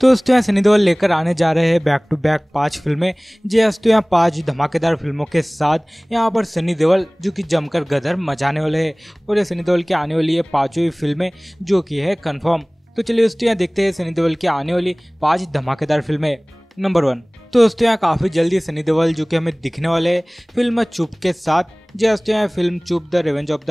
तो दोस्तों यहाँ सनी देओल लेकर आने जा रहे हैं बैक टू बैक पाँच फ़िल्में। जी दोस्तों यहाँ पाँच धमाकेदार फ़िल्मों के साथ यहाँ पर सनी देओल, जो कि जमकर गदर मचाने वाले हैं। और ये सनी देओल की आने वाली है पाँचों ही फ़िल्में, जो कि है कन्फर्म तो चलिए दोस्तों यहाँ देखते हैं सनी देओल की आने वाली पाँच धमाकेदार फ़िल्में। नंबर वन तो दोस्तों यहाँ काफ़ी जल्दी सनी देओल, जो कि हमें दिखने वाले हैं, फ़िल्म चुप के साथ। जी दोस्तों यहाँ film Chup the revenge of the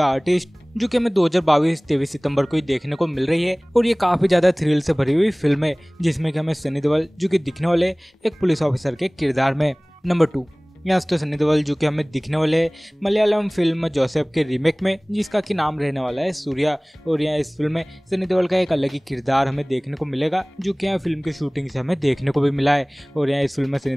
artist जो कि हमें 2022 तेईस सितंबर को ही देखने को मिल रही है और ये काफ़ी ज़्यादा थ्रिल से भरी हुई फ़िल्म है, जिसमें कि हमें सनी देवल जो कि दिखने वाले एक पुलिस ऑफिसर के किरदार में। नंबर टू यहाँ तो सनी देवल जो कि हमें दिखने वाले मलयालम फ़िल्म जोसेफ के रीमेक में, जिसका की नाम रहने वाला है सूर्या, और यहाँ इस फ़िल्म में सनी देवल का एक अलग ही किरदार हमें देखने को मिलेगा, जो कि यहाँ फ़िल्म की शूटिंग से हमें देखने को भी मिला है। और यहाँ इस फ़िल्म में सनी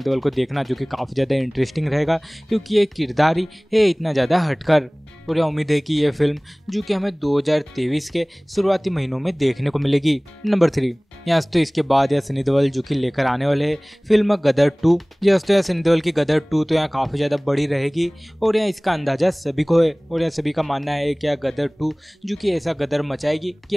देवल को देखना, जो कि काफ़ी ज़्यादा इंटरेस्टिंग रहेगा, क्योंकि ये किरदार ही है इतना ज़्यादा हटकर और यह उम्मीद है कि यह फ़िल्म, जो कि हमें 2023 के शुरुआती महीनों में देखने को मिलेगी। नंबर थ्री यहाँ तो इसके बाद यह सनी देओल जो कि लेकर आने वाले है, फ़िल्म गदर टू यह तो यह सनी देओल की गदर टू तो यहाँ काफ़ी ज़्यादा बड़ी रहेगी, और यहाँ इसका अंदाज़ा सभी को है, और यह सभी का मानना है कि यह गदर टू जो कि ऐसा गदर मचाएगी कि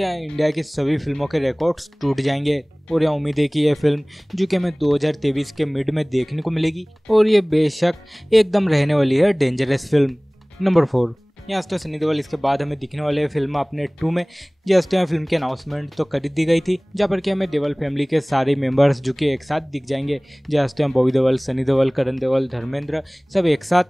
इंडिया की सभी फ़िल्मों के रिकॉर्ड्स टूट जाएँगे। और यह उम्मीद है कि यह फ़िल्म, जो कि हमें 2023 के मिड में देखने को मिलेगी, और ये बेशक एकदम रहने वाली है डेंजरस फ़िल्म नंबर फोर यहाँ तो सनी इसके बाद हमें दिखने वाले फ़िल्म अपने टू में जस्ट यहाँ फ़िल्म की अनाउंसमेंट तो कर दी गई थी, जहाँ पर कि हमें देवल फैमिली के सारे मेंबर्स जो कि एक साथ दिख जाएँगे जस्ट यहाँ बॉबी देवल, सनी देवल, करण देवल, धर्मेंद्र, सब एक साथ,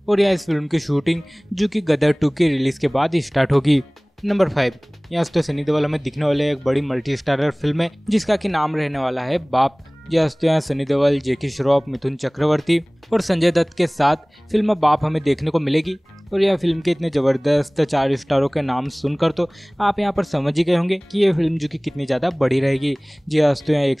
और यहाँ इस फ़िल्म की शूटिंग जो कि गदर टू की रिलीज़ के बाद स्टार्ट होगी। नंबर फाइव यहाँ तो सनी देवल हमें दिखने वाले एक बड़ी मल्टी स्टारर फ़िल्म है, जिसका की नाम रहने वाला है बाप यह तो यहाँ सनी देओल जेकी श्रॉफ, मिथुन चक्रवर्ती, और संजय दत्त के साथ फ़िल्म बाप हमें देखने को मिलेगी। और यह फ़िल्म के इतने ज़बरदस्त चार स्टारों के नाम सुनकर तो आप यहाँ पर समझ ही गए होंगे कि ये फ़िल्म जो कि कितनी ज़्यादा बड़ी रहेगी। जी आज तो यहाँ एक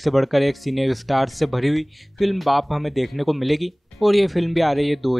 से बढ़कर एक सीनियर स्टार से भरी हुई फ़िल्म बाप हमें देखने को मिलेगी और ये फ़िल्म भी आ रही है दो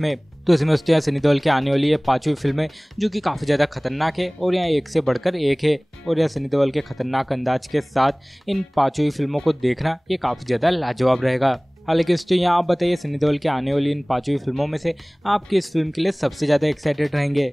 में। तो इसमें उसके यहाँ सनी देओल की आने वाली है पांचवी फ़िल्म है, जो कि काफ़ी ज़्यादा खतरनाक है और यहाँ एक से बढ़कर एक है। और यह सनी देओल के खतरनाक अंदाज के साथ इन पाँचों फ़िल्मों को देखना ये काफ़ी ज़्यादा लाजवाब रहेगा। हालाँकि उससे यहाँ आप बताइए सनी देओल के आने वाली इन पांचवी फ़िल्मों में से आप किस फ़िल्म के लिए सबसे ज़्यादा एक्साइटेड रहेंगे?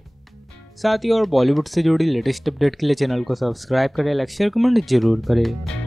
साथ ही और बॉलीवुड से जुड़ी लेटेस्ट अपडेट के लिए चैनल को सब्सक्राइब करें लाइक शेयर कमेंट ज़रूर करें।